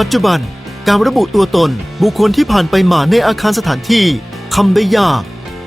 ปัจจุบัน การระบุตัวตนบุคคลที่ผ่านไปมาในอาคารสถานที่ทำได้ยาก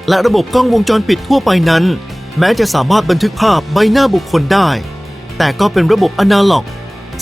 และระบบกล้องวงจรปิดทั่วไปนั้น แม้จะสามารถบันทึกภาพใบหน้าบุคคลได้ แต่ก็เป็นระบบอนาล็อก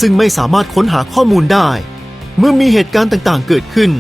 ซึ่งไม่สามารถค้นหาข้อมูลได้ เมื่อมีเหตุการณ์ต่างๆ เกิดขึ้น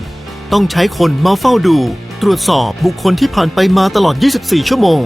ต้องใช้คนมาเฝ้าดู ตรวจสอบบุคคลที่ผ่านไปมาตลอด 24 ชั่วโมง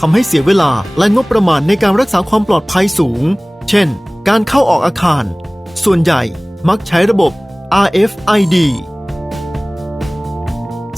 ทำให้เสียเวลาและงบประมาณในการรักษาความปลอดภัยสูง เช่น การเข้าออกอาคาร ส่วนใหญ่มักใช้ระบบ RFID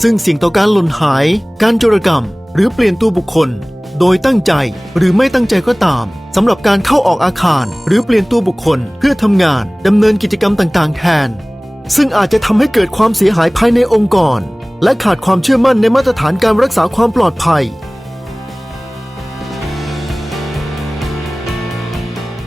ซึ่งเสี่ยงต่อการหล่นหาย การโจรกรรม หรือเปลี่ยนตัวบุคคล โดยตั้งใจหรือไม่ตั้งใจก็ตามสำหรับการเข้าออกอาคาร หรือเปลี่ยนตัวบุคคล เพื่อทำงานดำเนินกิจกรรมต่างๆ แทน ซึ่งอาจจะทำให้เกิดความเสียหายภายในองค์กร และขาดความเชื่อมั่นในมาตรฐานการรักษาความปลอดภัย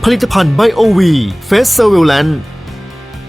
ผลิตภัณฑ์ BioV Face Surveillance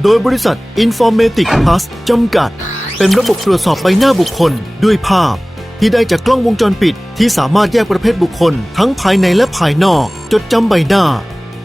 โดยบริษัท Informatic Plus จำกัด เป็นระบบตรวจสอบใบหน้าบุคคลด้วยภาพ ที่ได้จากกล้องวงจรปิด ที่สามารถแยกประเภทบุคคล ทั้งภายในและภายนอก จดจำใบหน้า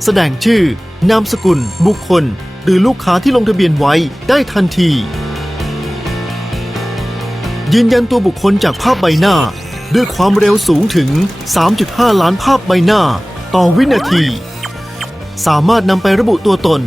แสดงชื่อ นามสกุล บุคคล หรือลูกค้าที่ลงทะเบียนไว้ได้ทันที ยืนยันตัวบุคคลจากภาพใบหน้า ด้วยความเร็วสูงถึง 3.5 ล้านภาพใบหน้า ต่อวินาที สามารถนำไประบุตัวตน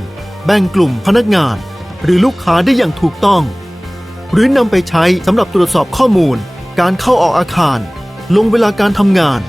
แบ่งกลุ่มพนักงาน หรือลูกค้าได้อย่างถูกต้อง หรือนำไปใช้สำหรับตรวจสอบข้อมูล การเข้าออกอาคาร ลงเวลาการทำงาน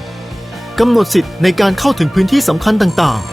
กำหนดสิทธิ์ในการเข้าถึงพื้นที่สำคัญต่าง ๆ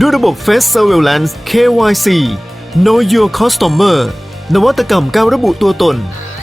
ด้วยระบบ Face Surveillance KYC Know Your Customer นวัตกรรมการระบุตัวตน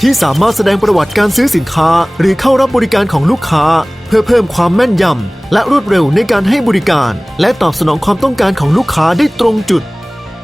ที่สามารถแสดงประวัติการซื้อสินค้า หรือเข้ารับบริการของลูกค้า เพื่อเพิ่มความแม่นยำและรวดเร็วในการให้บริการ และตอบสนองความต้องการของลูกค้าได้ตรงจุด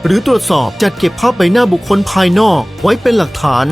หรือตรวจสอบจัดเก็บภาพใบหน้าบุคคลภายนอกไว้เป็นหลักฐาน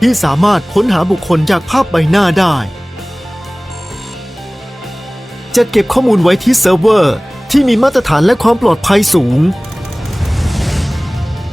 ที่สามารถค้นหาบุคคลจากภาพใบหน้าได้ จัดเก็บข้อมูลไว้ที่เซิร์ฟเวอร์ที่มีมาตรฐานและความปลอดภัยสูง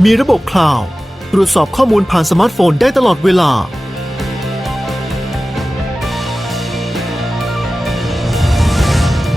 มีระบบคลาวด์ รวจสอบข้อมูลผ่านสมาร์ทโฟนได้ตลอดเวลา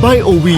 BioV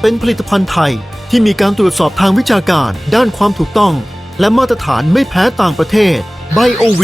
เป็นผลิตภัณฑ์ไทยที่มีการตรวจสอบทางวิชาการด้านความถูกต้อง และมาตรฐานไม่แพ้ต่างประเทศ BioV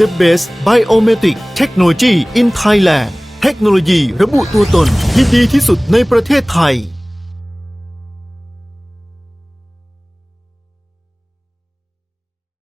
the best biometric technology in Thailand เทคโนโลยีระบุตัวตนที่ดีที่สุดในประเทศไทย